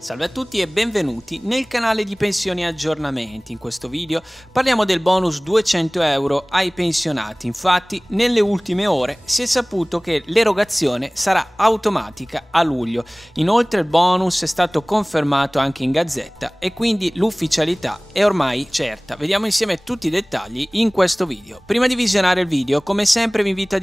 Salve a tutti e benvenuti nel canale di pensioni e aggiornamenti. In questo video parliamo del bonus 200 euro ai pensionati. Infatti nelle ultime ore si è saputo che l'erogazione sarà automatica a luglio. Inoltre il bonus è stato confermato anche in gazzetta e quindi l'ufficialità è ormai certa. Vediamo insieme tutti i dettagli in questo video. Prima di visionare il video come sempre vi invito ad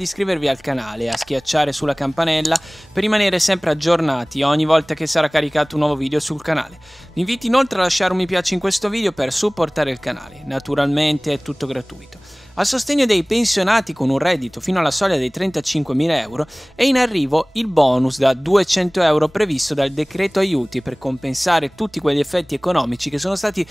iscrivervi al canale e a schiacciare sulla campanella per rimanere sempre aggiornati ogni volta che sarà caricato un nuovo video video sul canale. Vi invito inoltre a lasciare un mi piace in questo video per supportare il canale, naturalmente è tutto gratuito. A sostegno dei pensionati con un reddito fino alla soglia dei 35.000 euro è in arrivo il bonus da 200 euro previsto dal decreto aiuti per compensare tutti quegli effetti economici che sono stati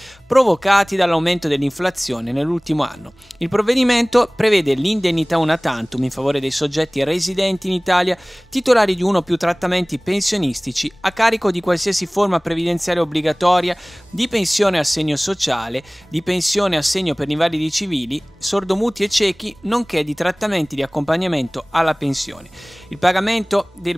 provocati dall'aumento dell'inflazione nell'ultimo anno. Il provvedimento prevede l'indennità una tantum in favore dei soggetti residenti in Italia titolari di uno o più trattamenti pensionistici a carico di qualsiasi forma previdenziale obbligatoria, di pensione assegno sociale, di pensione assegno per invalidi civili, sordo sordomuti e ciechi, nonché di trattamenti di accompagnamento alla pensione. Il pagamento del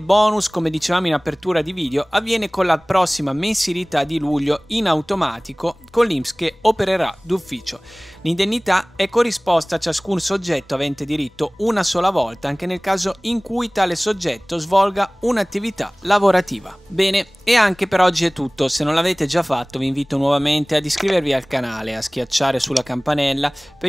bonus, come dicevamo in apertura di video, avviene con la prossima mensilità di luglio in automatico con l'Inps che opererà d'ufficio. L'indennità è corrisposta a ciascun soggetto avente diritto una sola volta, anche nel caso in cui tale soggetto svolga un'attività lavorativa. Bene, e anche per oggi è tutto. Se non l'avete già fatto, vi invito nuovamente ad iscrivervi al canale, a schiacciare sulla campanella per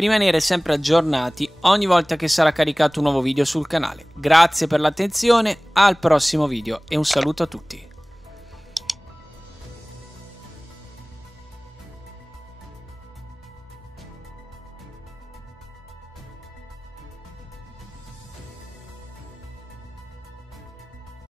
rimanere sempre aggiornati ogni volta che sarà caricato un nuovo video sul canale. Grazie per l'attenzione, al prossimo video e un saluto a tutti.